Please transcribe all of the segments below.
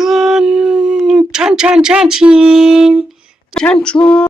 çun. Çan çan çan çin. Çan çun.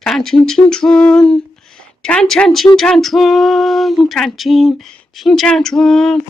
Çan çin çin çun. Çan çan çin çan çun. Çan çin. Çin çan çun.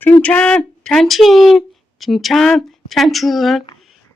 Çin çan. Çan çin. Çin çan. Çan çun.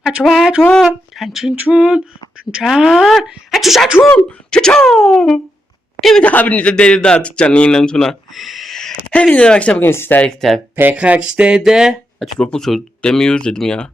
Açı açı. Çan çin çun. Çin çan. Açı çan çun. Çın çun. Evet abinize delirdi artık canlı yayından sonra. Hepinize merhaba bugün sizlerle birlikte PKX'de Aç Roblox demiyoruz dedim ya.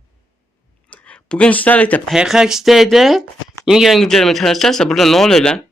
Bugün sizlerle PKX'de yeni gelen güncelleme tanışacaksa burada ne oluyor lan?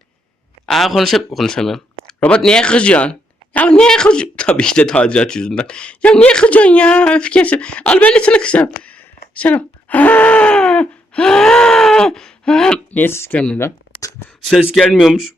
Aa konuşam konuşamıyorum. Robot niye kızıyorsun? Ya niye kızıyorsun? Tabii ki de tadilat yüzünden. Ya niye kızıyorsun ya? Öfkesin. Al ben de sana kızarım. Selam. Niye ses gelmiyor lan? Ses gelmiyormuş.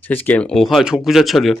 Ses gelmiyor. Oha çok güzel çalıyor.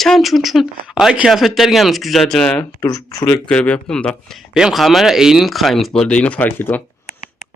Çan çun çun. Ay kıyafetler gelmiş güzelce. ha. Dur şuradaki görevi yapıyorum da. Benim kamera eğilim kaymış bu arada yeni fark ediyorum.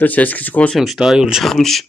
Da ses kısık olsaymış daha iyi olacakmış.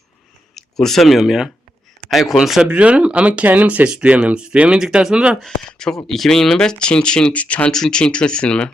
Konuşamıyorum ya. Hayır konuşabiliyorum ama kendim ses duyamıyorum. Duyamadıktan sonra da çok 2025 Çin Çin Çan Çun Çin Çun sürümü.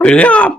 Öyle ya.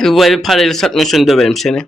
Abi bu evi parayla satmıyorsun döverim seni.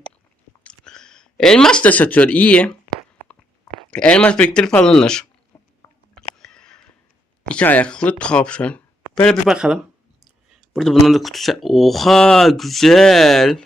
Elmas da satıyor iyi. Elmas biriktirip alınır. İki ayaklı tavşan. Böyle bir bakalım. Burada bunun da kutusu. Oha güzel.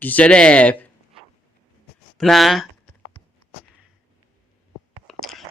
Güzel ev. Bu ne?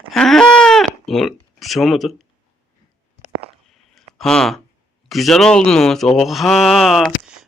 Ha. Bir şey olmadı. Ha. Güzel olmuş. Oha.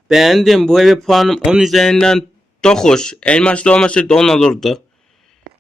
Beğendim. Bu eve puanım 10 üzerinden 9. Elmaslı olmasaydı 10 olurdu.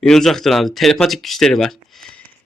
Beni uzaktan aldı. Telepatik güçleri var.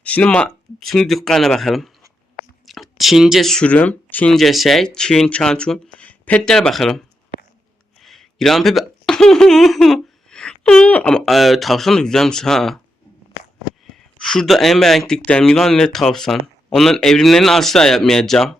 Şimdi ma şimdi dükkana bakalım. Çince sürüm, Çince şey, Çin çançun. Petlere bakalım. Yılan pepe. Ama e, tavşan da güzelmiş ha. Şurada en beğendiklerim yılan ile tavşan. Onların evrimlerini asla yapmayacağım.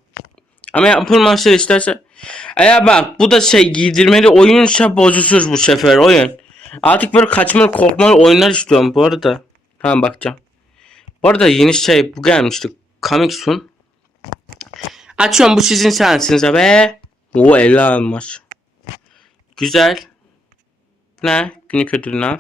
Ama yapılmazsa isterse. Eğer bak bu da şey giydirmeli oyunsa bozulur bu sefer oyun. Artık böyle kaçmalı korkmalı oyunlar istiyorum bu arada. Tamam bakacağım. Bu arada yeni şey bu gelmişti. Coming soon. Açıyorum bu sizin şansınız be. O 50 almış. Güzel. Ne? Günlük ödülünü al.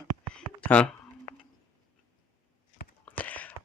Tamam.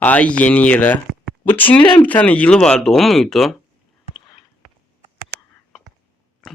Ay yeni yılı. Bu Çinlilerin bir tane yılı vardı o muydu?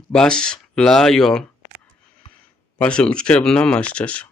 Başlıyor. Başlıyorum. Üç kere bundan mı açacağız?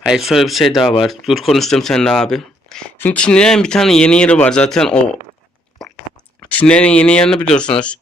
Hayır şöyle bir şey daha var. Dur konuştum seninle abi. Şimdi Çinlilerin bir tane yeni yeri var. Zaten o Çinlerin yeni yerini biliyorsunuz.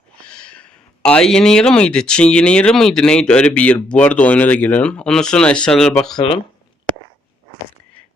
Ay yeni yeri mıydı? Çin yeni yeri mıydı? Neydi? Öyle bir yer. Bu arada oyuna da girelim. Ondan sonra eşyalara bakalım.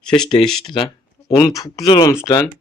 Ses değişti lan. Oğlum çok güzel olmuş lan.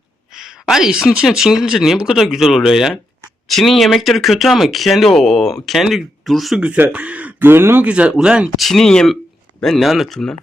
Ay işin içine Çingilce niye bu kadar güzel oluyor ya? Çin'in yemekleri kötü ama kendi o kendi duruşu güzel. Görünümü güzel. Ulan Çin'in yem... Ben ne anlatıyorum lan?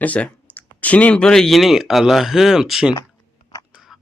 Neyse. Çin'in böyle yeni... Allah'ım Çin.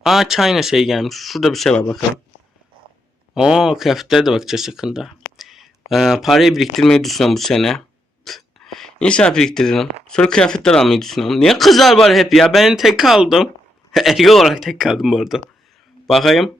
Aa China şey gelmiş. Şurada bir şey var bakalım. Oo kıyafetlere de bakacağız yakında. Ee, parayı biriktirmeyi düşünüyorum bu sene. İnşallah biriktiririm. Sonra kıyafetler almayı düşünüyorum. Niye kızlar var hep ya? Ben tek kaldım. Erkek olarak tek kaldım bu arada. Bakayım.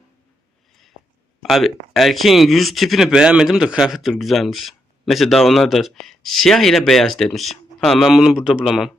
Abi erkeğin yüz tipini beğenmedim de kıyafetler güzelmiş. Neyse daha onlar da siyah ile beyaz demiş. Ha ben bunu burada bulamam.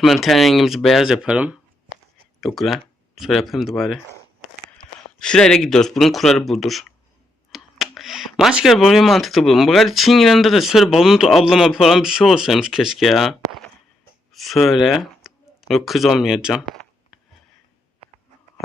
Hemen ten rengimizi beyaz yaparım. Yok lan. Şöyle yapayım da bari. Şuraya gidiyoruz. Bunun kuralı budur. Maskara böyle mantıklı buldum. Bu arada Çin yanında da şöyle balon ablama falan bir şey olsaymış keşke ya. Şöyle. Yok kız olmayacağım.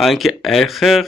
Hangi erkek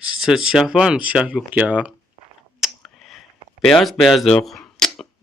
ş- siyah var mı? Siyah yok ya. Beyaz beyaz da yok.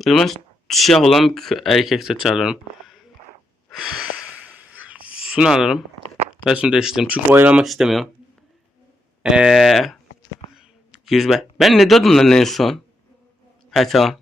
O zaman siyah olan bir erkek seçerim. Şunu alırım. Ben şunu değiştireyim. Çünkü oynamak istemiyorum. Eee. Yüz be. Ben ne dedim lan en son? Ha tamam.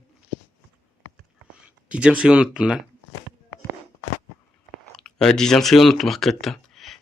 Diyeceğim şeyi unuttum lan. Ya diyeceğim şeyi unuttum hakikaten.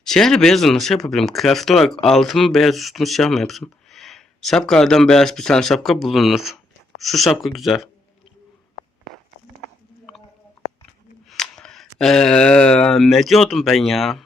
Siyahla beyazı nasıl şey yapabilirim? Craft olarak altımı beyaz üstümü siyah mı yapsam? Şapkalardan beyaz bir tane şapka bulunur. Şu şapka güzel. Ee, ne diyordum ben ya?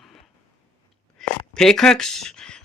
PKK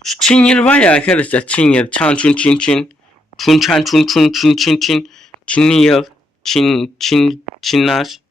şu Çin yeri var ya arkadaşlar Çin yeri. Çan çun çin çin. Çun çan çun çun çun çin çin. Çinli yıl. Çin çin çinler.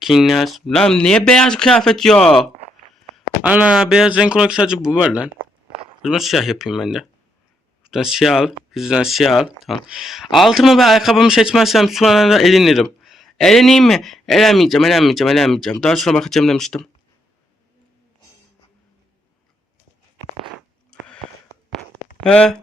Çinler. Lan niye beyaz kıyafet yok? Ana beyaz renk olarak sadece bu var lan. O zaman siyah yapayım ben de. Şuradan siyah al. Hızlıdan siyah al. Tamam. Altımı ve ayakkabımı seçmezsem sonra da elenirim. Eleneyim mi? Elenmeyeceğim, elenmeyeceğim, elenmeyeceğim. Daha sonra bakacağım demiştim. He.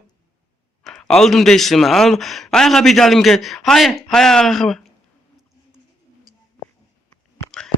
Aldım değiştirme. Al. Ayakkabıyı da alayım gel. Hayır. Hayır ayakkabı.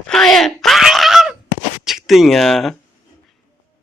Hayır. Hayır. Çıktın ya.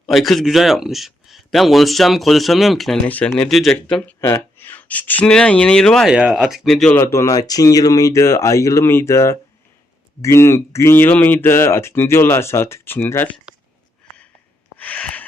Ay kız güzel yapmış. Ben konuşacağım konuşamıyorum ki neyse. Ne diyecektim? He. Şu Çinlilerin yeni yılı var ya artık ne diyorlardı ona? Çin yılı mıydı? Ay yılı mıydı? Gün gün yılı mıydı? Artık ne diyorlarsa artık Çinliler.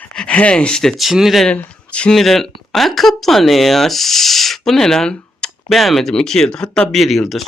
He işte Çinlilerin Çinlilerin ayakkabılar ne ya? Şşş, bu ne lan? Beğenmedim iki yıldır hatta bir yıldır.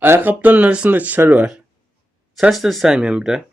Ayakkabıların arasında sarı var. Saçları saymıyorum bir de.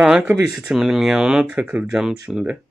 Ben ayakkabıyı seçemedim ya ona takılacağım şimdi.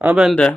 Aa ben de.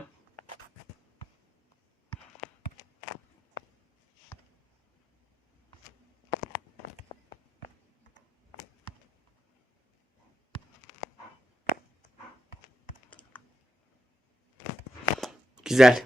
Güzel.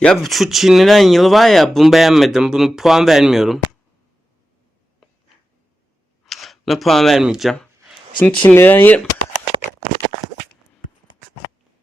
Ya şu Çinlilerin yılı var ya bunu beğenmedim. Bunu puan vermiyorum. Buna puan vermeyeceğim. Şimdi Çinlilerin yeri...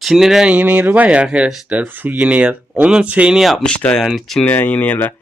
Çinlilerin yeni yeri var ya arkadaşlar. Şu yeni yer. Onun şeyini yapmışlar yani Çinlilerin yeni yerler.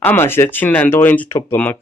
Ama işte Çin'den de oyuncu toplamak.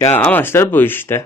Ya amaçlar bu işte.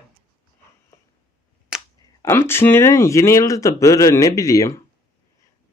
Ama Çinlilerin yeni yılı da böyle ne bileyim.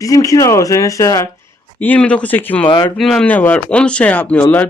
Bizimkiler olsa mesela 29 Ekim var bilmem ne var onu şey yapmıyorlar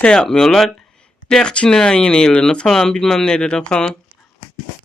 şey yapmıyorlar. Direkt Çinlilerin yeni yılını falan bilmem neleri falan.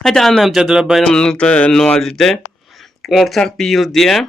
Hadi annem cadıra bayramında Noel'de ortak bir yıl diye.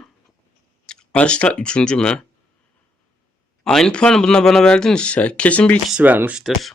Açta üçüncü mü? Aynı puanı bunlar bana verdin işte. Kesin bir ikisi vermiştir.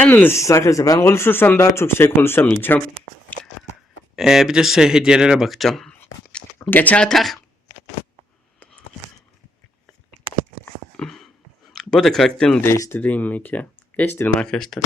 En arkadaşlar ben konuşursam daha çok şey konuşamayacağım. Ee, bir de şey hediyelere bakacağım. Geç atak. Bu arada karakterimi değiştireyim mi ki? Değiştireyim arkadaşlar.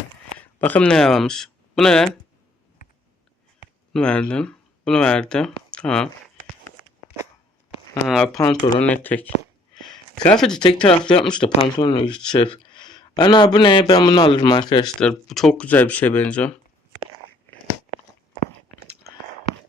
Bakalım ne varmış. Bu ne? Bunu verdim. Bunu verdim. Tamam. Ha, pantolon etek. Kıyafeti tek taraflı yapmış da pantolonu hiç Ana bu ne? Ben bunu alırım arkadaşlar. Bu çok güzel bir şey benziyor.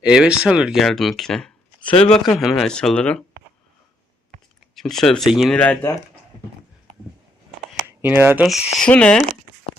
Eve salır geldim ikine. Söyle bakalım hemen aşağılara. Şimdi şöyle bir şey yenilerden. Yenilerden şu ne?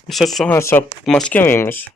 Mesela şu hesap maske miymiş?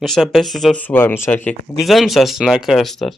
Mesela 500 su varmış erkek. Bu güzelmiş aslında arkadaşlar.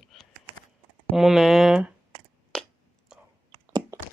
Bu ne?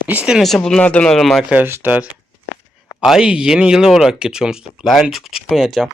İşte neyse bunlardan ararım arkadaşlar. Ay yeni yılı olarak geçiyormuş. Lan çık çıkmayacağım.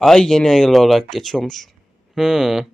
Ay yeni yılı olarak geçiyormuş. Hmm.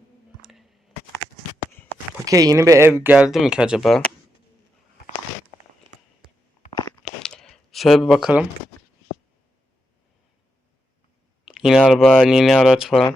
Peki yeni bir ev geldi mi ki acaba? Şöyle bir bakalım. Yeni araba, yeni araç falan.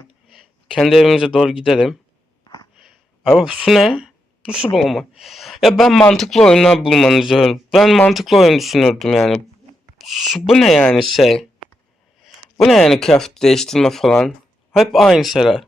Kendi evimize doğru gidelim. Abi şu ne? Bu bu mu? Ya ben mantıklı oyunlar bulmanı istiyorum. Ben mantıklı oyun düşünürdüm yani. Bu ne yani şey? Bu ne yani kıyafet değiştirme falan? Hep aynı şeyler.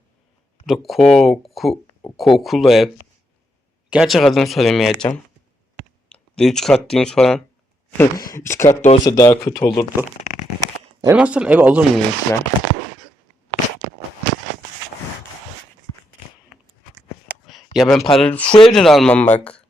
Bu da ko, ko, kokulu ev. Gerçek adını söylemeyeceğim. De üç katlıymış falan. üç katlı olsa daha kötü olurdu. Elmastan ev alır mıyım falan? Ya ben para şu evleri almam bak.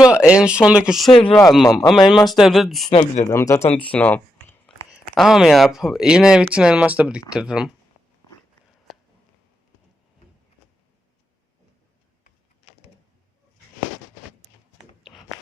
Şu en sondaki şu evleri almam ama elmas evleri düşünebilirim. Zaten düşünemem. Ama ya yine ev için elmas da biriktiririm.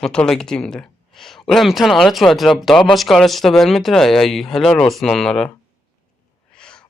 Motorla gideyim de. Ulan bir tane araç vardır abi. Daha başka araç da vermediler ya. Helal olsun onlara.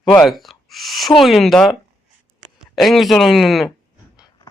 Bak şu oyunda en güzel oyununu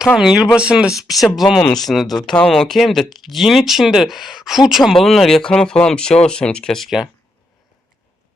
Tamam yılbaşında bir şey bulamamışsınızdır. Tamam okeyim de yeni içinde şu uçan balonları yakalama falan bir şey olsaymış keşke.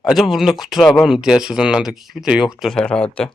Acaba bunda kutu var mı diğer sezonlardaki gibi de yoktur herhalde.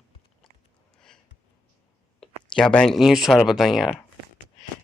Ya ben in şu arabadan ya.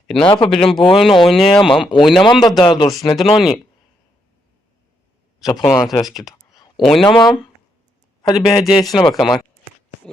E ne yapabilirim bu oyunu oynayamam. Oynamam da daha doğrusu neden oynayayım? Japon arkadaş gibi. Oynamam. Hadi bir hediyesine bakalım.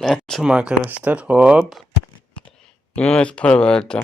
Açım arkadaşlar hop. İnanılmaz para verdi.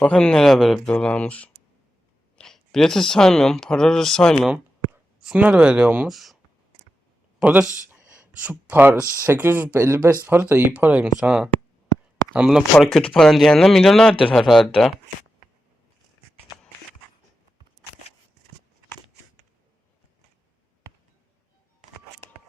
Bakın neler verebiliyorlarmış. Bileti saymıyorum. Paraları saymıyorum. Şunlar veriyormuş. Bu da şu par 855 para da iyi paraymış ha. Ama buna para kötü para diyenler milyonerdir herhalde.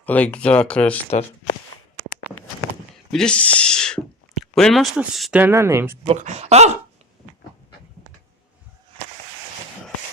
Vallahi güzel arkadaşlar. Bir de bu elmasla sistemler neymiş? Bak. Ah!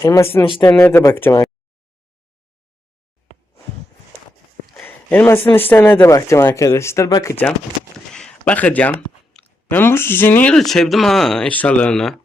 Elmasın işlerine de bakacağım. ar- Elmasın işlerine de bakacağım arkadaşlar. Bakacağım. Bakacağım. Ben bu Jenior'ı sevdim ha eşyalarına.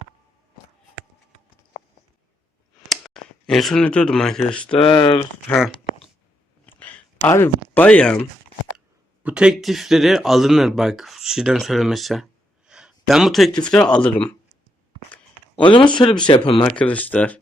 En son ne diyordum arkadaşlar? Ha. Abi bayan bu teklifleri alınır bak sizden söylemesi. Ben bu teklifleri alırım. O zaman şöyle bir şey yapalım arkadaşlar.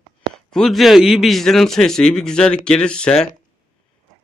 Bu videoya iyi bir izlenim sayısı, iyi bir güzellik gelirse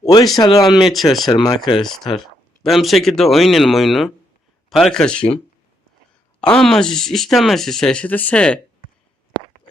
o eşyaları almaya çalışırım arkadaşlar. Ben bir şekilde oynarım oyunu. Para kaçayım. Ama siz istemezse şeyse de se.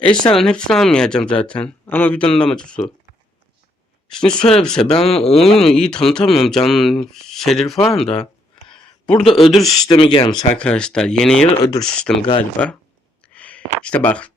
Eşyaların hepsini almayacağım zaten. Ama videonun amacı su. Şimdi şöyle bir şey. Ben oyunu iyi tanıtamıyorum canlı şeyleri falan da. Burada ödül sistemi gelmiş arkadaşlar. Yeni yıl ödül sistemi galiba. İşte bak.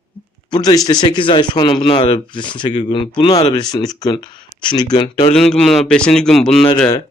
Burada işte 8 ay sonra bunu alabilirsin 8 gün. Bunu alabilirsin 3 gün. 3. gün. 4. gün bunu 5. gün bunları.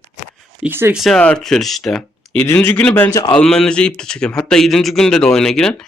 X eksi artıyor işte. 7. günü bence almanızı iptal çekelim. Hatta 7. günde de oyuna girin.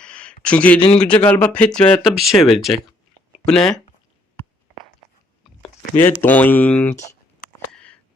Çünkü 7. günde galiba pet veyahut da bir şey verecek. Bu ne? Ve doing.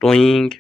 Doing.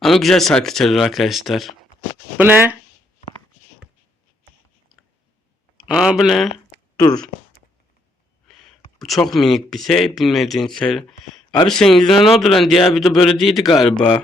Ama güzel şarkı çalıyor arkadaşlar. Bu ne? Aa bu ne? Dur. Bu çok minik bir şey. Bilmediğin şey. Abi senin yüzüne ne oldu lan? Diğer video böyle değildi galiba.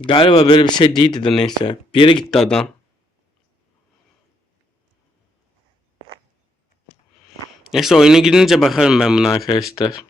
Galiba böyle bir şey değildi de neyse. Bir yere gitti adam. Neyse oyuna gidince bakarım ben buna arkadaşlar.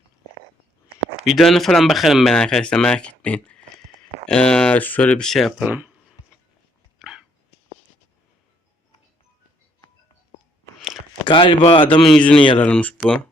Videolarına falan bakarım ben arkadaşlar merak etmeyin. Ee, şöyle bir şey yapalım. Galiba adamın yüzünü yararmış bu.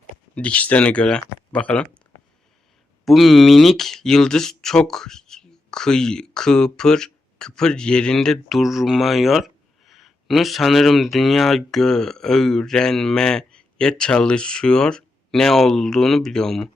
Dikişlerine göre. Bakalım. Bu minik yıldız çok kıy, kıpır kıpır yerinde durmuyor. mu? Sanırım dünya gö öğrenmeye çalışıyor. Ne olduğunu biliyor mu?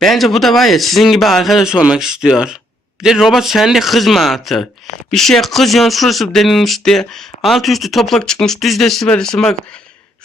Bence bu da var ya sizin gibi arkadaş olmak istiyor. Bir de robot sende kızma atı. Bir şeye kızıyorsun şurası denilmiş diye. Altı üstü toprak çıkmış düzleşti verirsin bak.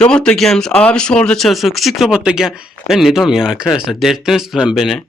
Robot da gelmiş. Abisi orada çalışıyor. Küçük robot da gel. Ben ne diyorum ya arkadaşlar. Derttiniz lan beni.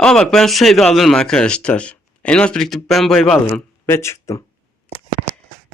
Ama bak ben şu evi alırım arkadaşlar. Elmas biriktirip ben bu evi alırım. Ve çıktım.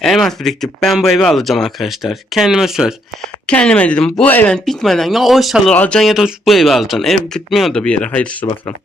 Elmas biriktirip ben bu evi alacağım arkadaşlar. Kendime söz. Kendime dedim bu event bitmeden ya o eşyaları alacaksın ya da bu evi alacaksın. Ev gitmiyor da bir yere. Hayırlısı bakalım.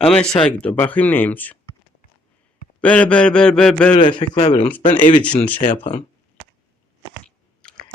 Ama eşya gidiyor. Bakayım neymiş. Böyle böyle böyle böyle böyle efektler veriyormuş. Ben ev için şey yapalım.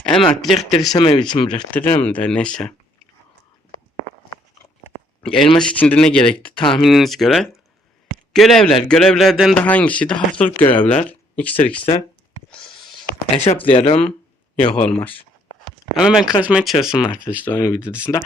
Elmas biriktirirsem ev için biriktiririm de neyse. Elmas içinde ne gerekti tahmininiz göre? Görevler. Görevlerden de hangisiydi? Haftalık görevler. İkişer ikişer. Hesaplayalım. Yok olmaz. Ama ben kasmaya çalıştım arkadaşlar oyun video dışında.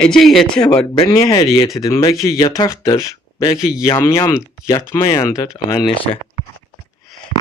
Ece YT var. Ben niye her YT dedim? Belki yataktır. Belki yamyam yatmayandır. Ama neyse.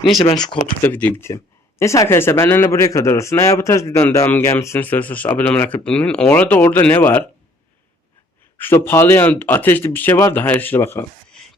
Neyse ben şu koltukta videoyu bitireyim. Neyse arkadaşlar benden de buraya kadar olsun. Eğer bu tarz videonun devamı gelmişsiniz istiyorsanız abone olmayı unutmayın. Orada orada ne var? Şurada parlayan ateşli bir şey var da her şeye bakalım.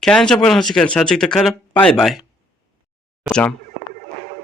Kendinize bakın hoşçakalın. Sağlıcakla kalın. Bay bay. Hocam.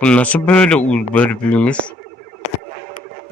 Bu nasıl böyle böyle büyümüş?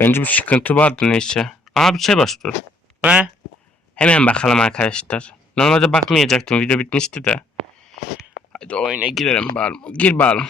Bence bir sıkıntı vardı neyse. Aa bir şey başlıyor. He? Hemen bakalım arkadaşlar. Normalde bakmayacaktım. Video bitmişti de. Hadi oyuna girelim bari. Gir bari.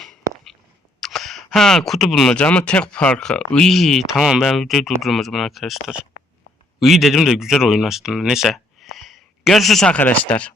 Ha kutu bulmaca ama tek parka. İyi tamam ben videoyu zaman arkadaşlar. İyi dedim de güzel oyun aslında. Neyse. Görüşürüz arkadaşlar.